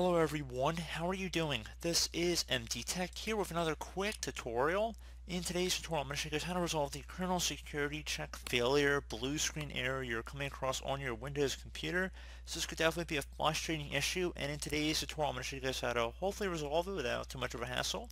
Hello everyone, how are you doing? This is MD Tech here with another quick tutorial. In today's tutorial, I'm going to show you guys how to resolve the kernel security check failure blue screen error you're coming across on your Windows computer. So this could definitely be a frustrating issue, and in today's tutorial, I'm going to show you guys how to hopefully resolve it without too much of a hassle.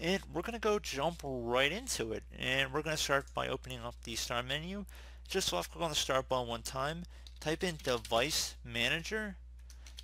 And we're going to go jump right into it, and we're going to start by opening up the start menu. Just left click on the start button one time, type in device manager,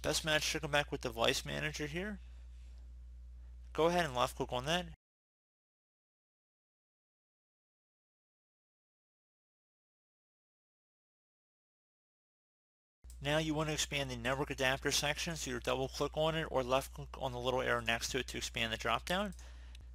Best match should come back with device manager here. Go ahead and left click on that. Now you want to expand the network adapter section, so you double click on it or left click on the little arrow next to it to expand the drop down.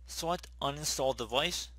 Select uninstall device,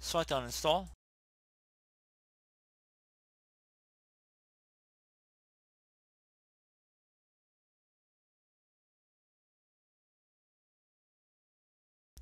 select uninstall,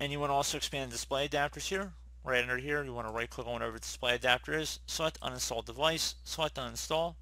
And you want to also expand display adapters here. Right under here, you want to right click on whatever display adapter is, select uninstall device, select uninstall.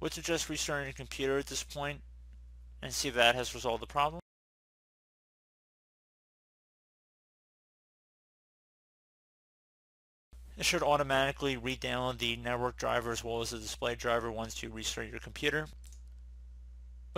Which is just restarting your computer at this point and see if that has resolved the problem. It should automatically re-download the network driver as well as the display driver once you restart your computer.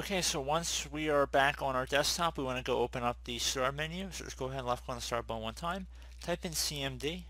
Okay, so once we are back on our desktop, we want to go open up the start menu. So just go ahead and left click on the start button one time. Type in CMD.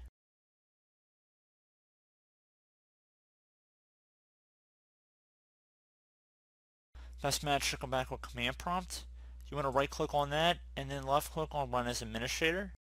Best match should come back with command prompt. You want to right click on that and then left click on run as administrator.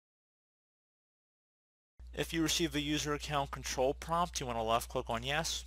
If you receive a user account control prompt, you want to left click on yes.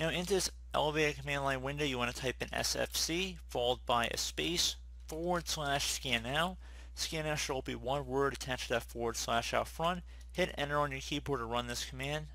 Now into this elevated command line window, you want to type in SFC followed by a space forward slash scan now. Scan now should be one word attached to that forward slash out front. Hit enter on your keyboard to run this command.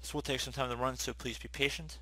This will take some time to run, so please be patient.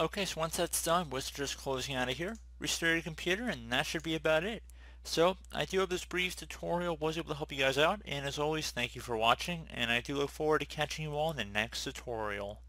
Okay, so once that's done, we're just closing out of here, restart your computer, and that should be about it. So, I do hope this brief tutorial was able to help you guys out, and as always, thank you for watching, and I do look forward to catching you all in the next tutorial.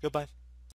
Goodbye.